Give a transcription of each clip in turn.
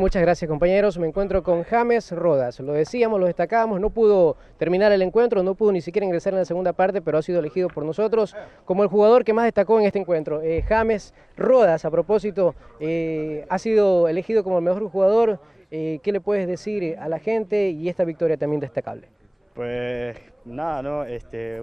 Muchas gracias compañeros, me encuentro con James Rodas, lo decíamos, lo destacábamos, no pudo terminar el encuentro, no pudo ni siquiera ingresar en la segunda parte, pero ha sido elegido por nosotros como el jugador que más destacó en este encuentro. Eh, James Rodas, a propósito, eh, ha sido elegido como el mejor jugador, eh, ¿qué le puedes decir a la gente y esta victoria también destacable? Pues nada, ¿no? Este,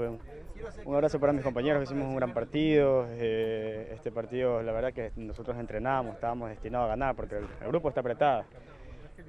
un abrazo para mis compañeros, hicimos un gran partido. Eh, este partido, la verdad que nosotros entrenábamos, estábamos destinados a ganar porque el, grupo está apretado.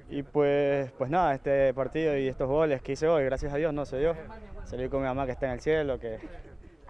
Y pues, pues nada, este partido y estos goles que hice hoy, gracias a Dios no se dio. Salí con mi mamá que está en el cielo, que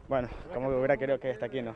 bueno, como que hubiera querido que esté aquí, ¿no?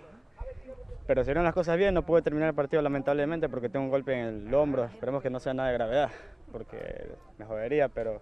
Pero si eran las cosas bien, no pude terminar el partido lamentablemente porque tengo un golpe en el hombro. Esperemos que no sea nada de gravedad, porque me jodería, pero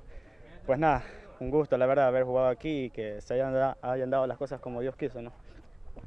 pues nada, un gusto, la verdad, haber jugado aquí y que se hayan, dado las cosas como Dios quiso, ¿no?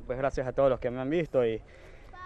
Pues gracias a todos los que me han visto y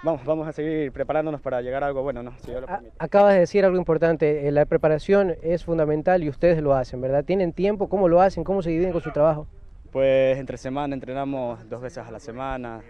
vamos, vamos a seguir preparándonos para llegar a algo bueno, ¿no? Si Acabas de decir algo importante, eh, la preparación es fundamental y ustedes lo hacen, ¿verdad? ¿Tienen tiempo? ¿Cómo lo hacen? ¿Cómo se dividen con su trabajo? Pues entre semana entrenamos dos veces a la semana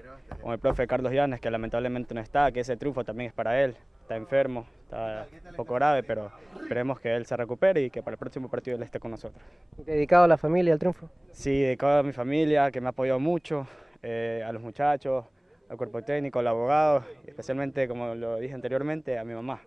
con el profe Carlos Llanes, que lamentablemente no está, que ese triunfo también es para él, está enfermo, está un poco grave, pero esperemos que él se recupere y que para el próximo partido él esté con nosotros. ¿Dedicado a la familia al triunfo? Sí, dedicado a mi familia, que me ha apoyado mucho, eh, a los muchachos, al cuerpo técnico, al abogado, y especialmente, como lo dije anteriormente, a mi mamá,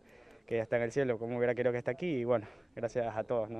que ya está en el cielo, como hubiera querido que esté aquí, y bueno, gracias a todos. ¿no?